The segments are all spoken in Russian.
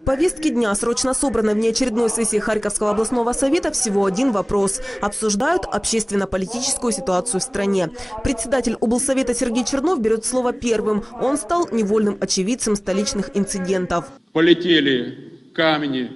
В повестке дня, срочно собранной внеочередной сессии Харьковского областного совета, всего один вопрос. Обсуждают общественно-политическую ситуацию в стране. Председатель облсовета Сергей Чернов берет слово первым. Он стал невольным очевидцем столичных инцидентов. Полетели камни,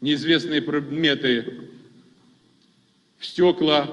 неизвестные предметы в стекла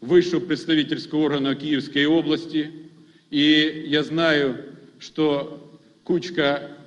высшего представительского органа Киевской области. И я знаю, что кучка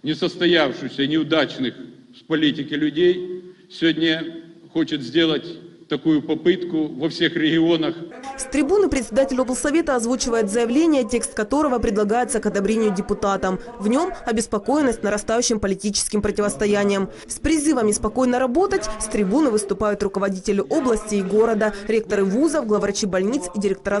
несостоявшихся, неудачных в политике людей сегодня хочет сделать такую попытку во всех регионах. С трибуны председатель облсовета озвучивает заявление, текст которого предлагается к одобрению депутатам. В нем обеспокоенность нарастающим политическим противостоянием. С призывами спокойно работать с трибуны выступают руководители области и города, ректоры вузов, главврачи больниц и директора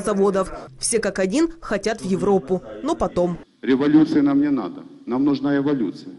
заводов. Все как один хотят в Европу, но потом. Революции нам не надо. Нам нужна эволюция.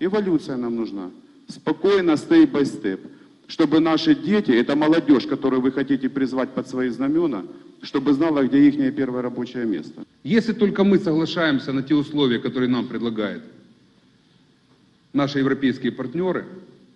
Эволюция нам нужна. Спокойно, степ-бай-степ. Чтобы наши дети, это молодежь, которую вы хотите призвать под свои знамена, чтобы знала, где их первое рабочее место. Если только мы соглашаемся на те условия, которые нам предлагают наши европейские партнеры,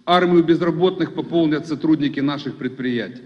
армию безработных пополнят сотрудники наших предприятий.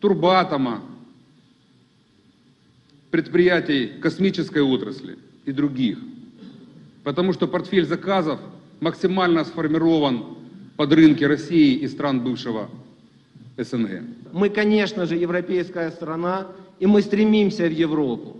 Турбатома, предприятий космической отрасли и других – потому что портфель заказов максимально сформирован под рынки России и стран бывшего СНГ. Мы, конечно же, европейская страна, и мы стремимся в Европу.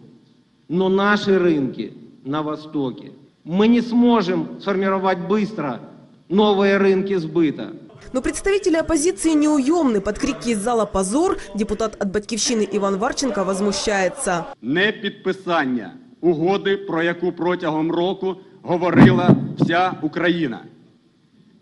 Но наши рынки на Востоке. Мы не сможем сформировать быстро новые рынки сбыта. Но представители оппозиции неуемны. Под крики из зала «Позор» депутат от «Батьківщини» Иван Варченко возмущается. Не підписання угоди, про яку протягом року говорила вся Україна,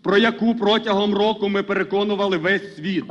про яку протягом року ми переконували весь світ.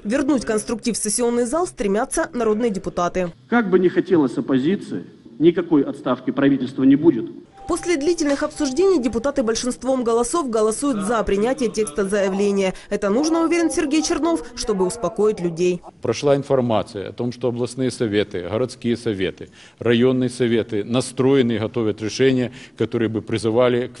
Вернуть конструктив в сессионный зал стремятся народные депутаты. Как бы не хотелось оппозиции, никакой отставки правительства не будет. После длительных обсуждений депутаты большинством голосов голосуют за принятие текста заявления. Это нужно, уверен Сергей Чернов, чтобы успокоить людей. Прошла информация о том, что областные советы, городские советы, районные советы настроены и готовят решения, которые бы призывали к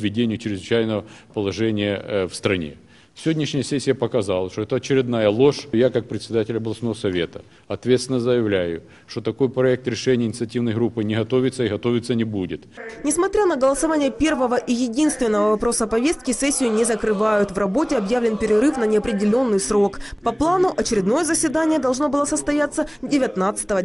введению чрезвычайного положения э, в стране. Сегодняшняя сессия показала, что это очередная ложь. Я, как председатель областного совета, ответственно заявляю, что такой проект решения инициативной группы не готовится и готовиться не будет. Несмотря на голосование первого и единственного вопроса повестки, сессию не закрывают. В работе объявлен перерыв на неопределенный срок. По плану очередное заседание должно было состояться 19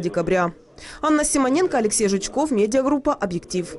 декабря. Анна Симоненко, Алексей Жучков, медиагруппа «Объектив».